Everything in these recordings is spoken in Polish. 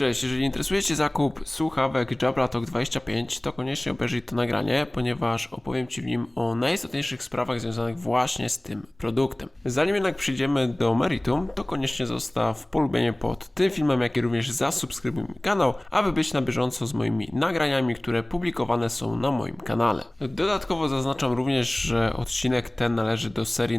Cześć, jeżeli interesuje Cię zakup słuchawek Jabra Talk 25, to koniecznie obejrzyj to nagranie, ponieważ opowiem Ci w nim o najistotniejszych sprawach związanych właśnie z tym produktem. Zanim jednak przyjdziemy do meritum, to koniecznie zostaw polubienie pod tym filmem, jak i również zasubskrybuj mój kanał, aby być na bieżąco z moimi nagraniami, które publikowane są na moim kanale. Dodatkowo zaznaczam również, że odcinek ten należy do serii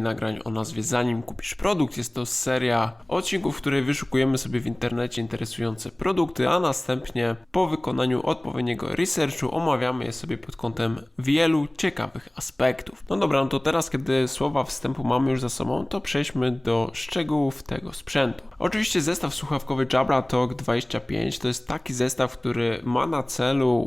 nagrań o nazwie Zanim kupisz produkt. Jest to seria odcinków, w której wyszukujemy sobie w internecie interesujące produkty, a następnie po wykonaniu odpowiedniego researchu omawiamy je sobie pod kątem wielu ciekawych aspektów. No dobra, no to teraz, kiedy słowa wstępu mamy już za sobą, to przejdźmy do szczegółów tego sprzętu. Oczywiście zestaw słuchawkowy Jabra Talk 25 to jest taki zestaw, który ma na celu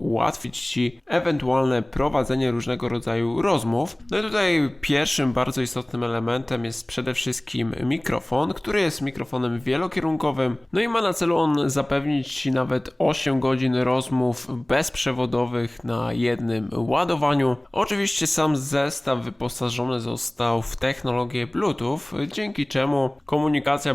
ułatwić Ci ewentualne prowadzenie różnego rodzaju rozmów. No i tutaj pierwszym bardzo istotnym elementem jest przede wszystkim mikrofon, który jest mikrofonem wielokierunkowym. No i ma na celu on zapewnić Ci nawet 8 godzin rozmów bezprzewodowych na jednym ładowaniu. Oczywiście sam zestaw wyposażony został w technologię Bluetooth, dzięki czemu komunikacja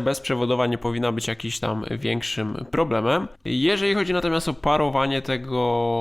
bezprzewodowa nie powinna być jakimś tam większym problemem. Jeżeli chodzi natomiast o parowanie tego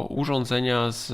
urządzenia z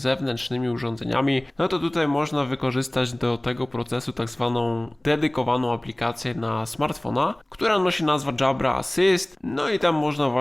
zewnętrznymi urządzeniami, no to tutaj można wykorzystać do tego procesu tak zwaną dedykowaną aplikację na smartfona, która nosi nazwę Jabra Assist. No i tam można właśnie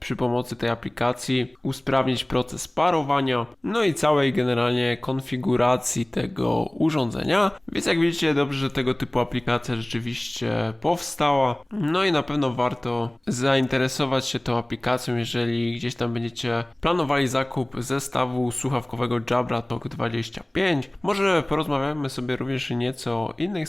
przy pomocy tej aplikacji usprawnić proces parowania, no i całej generalnie konfiguracji tego urządzenia. Więc jak widzicie, dobrze, że tego typu aplikacja rzeczywiście powstała. No i na pewno warto zainteresować się tą aplikacją, jeżeli gdzieś tam będziecie planowali zakup zestawu słuchawkowego Jabra Talk 25. Może porozmawiamy sobie również nieco o innych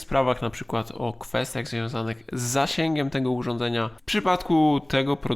sprawach, na przykład o kwestiach związanych z zasięgiem tego urządzenia. W przypadku tego produktu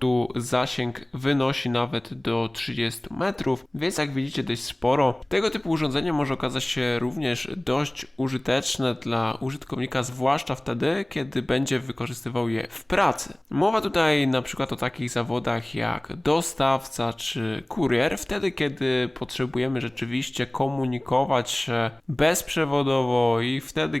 zasięg wynosi nawet do 30 metrów, więc jak widzicie dość sporo. Tego typu urządzenie może okazać się również dość użyteczne dla użytkownika, zwłaszcza wtedy, kiedy będzie wykorzystywał je w pracy. Mowa tutaj na przykład o takich zawodach jak dostawca czy kurier, wtedy kiedy potrzebujemy rzeczywiście komunikować się bezprzewodowo i wtedy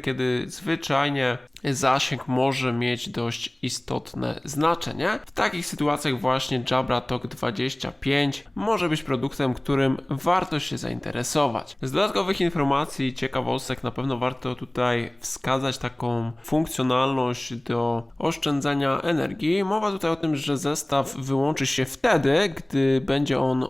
kiedy zwyczajnie zasięg może mieć dość istotne znaczenie. W takich sytuacjach właśnie Jabra Talk 25 może być produktem, którym warto się zainteresować. Z dodatkowych informacji i ciekawostek na pewno warto tutaj wskazać taką funkcjonalność do oszczędzania energii. Mowa tutaj o tym, że zestaw wyłączy się wtedy, gdy będzie on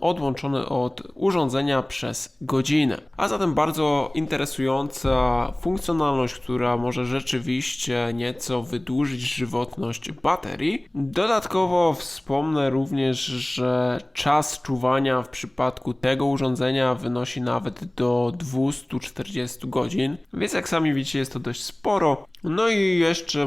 odłączony od urządzenia przez godzinę. A zatem bardzo interesująca funkcjonalność, która może rzeczywiście nieco wydłużyć żywotność baterii. Dodatkowo wspomnę również, że czas czuwania w przypadku tego urządzenia wynosi nawet do 240 godzin, więc jak sami widzicie jest to dość sporo. No i jeszcze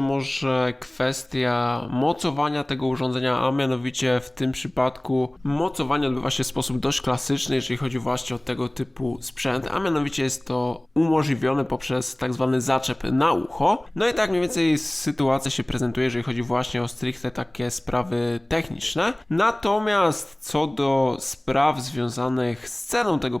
może kwestia mocowania tego urządzenia, a mianowicie w tym przypadku mocowanie odbywa się w sposób dość klasyczny, jeżeli chodzi właśnie o tego typu sprzęt, a mianowicie jest to umożliwione poprzez tak zwany zaczep na ucho. No i tak mniej więcej sytuacja się prezentuje, jeżeli chodzi właśnie o stricte takie sprawy techniczne. Natomiast co do spraw związanych z ceną tego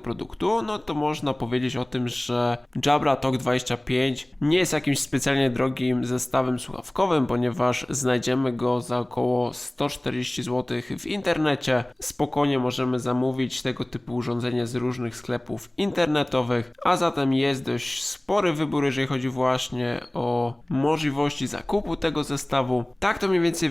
produktu, no to można powiedzieć o tym, że Jabra Talk 25 nie jest jakimś specjalnie drogim zestawem słuchawkowym, ponieważ znajdziemy go za około 140 zł w internecie. Spokojnie możemy zamówić tego typu urządzenie z różnych sklepów internetowych, a zatem jest dość spory wybór, jeżeli chodzi właśnie o możliwości zakupu tego zestawu. Tak to mniej więcej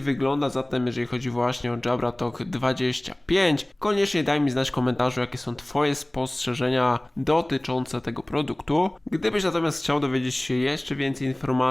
wygląda zatem, jeżeli chodzi właśnie o Jabra Talk 25. Koniecznie daj mi znać w komentarzu, jakie są Twoje spostrzeżenia dotyczące tego produktu. Gdybyś natomiast chciał dowiedzieć się jeszcze więcej informacji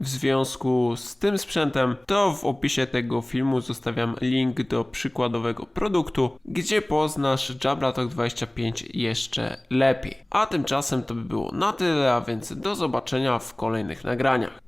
w związku z tym sprzętem, to w opisie tego filmu zostawiam link do przykładowego produktu, gdzie poznasz Jabra Talk 25 jeszcze lepiej. A tymczasem to by było na tyle, a więc do zobaczenia w kolejnych nagraniach.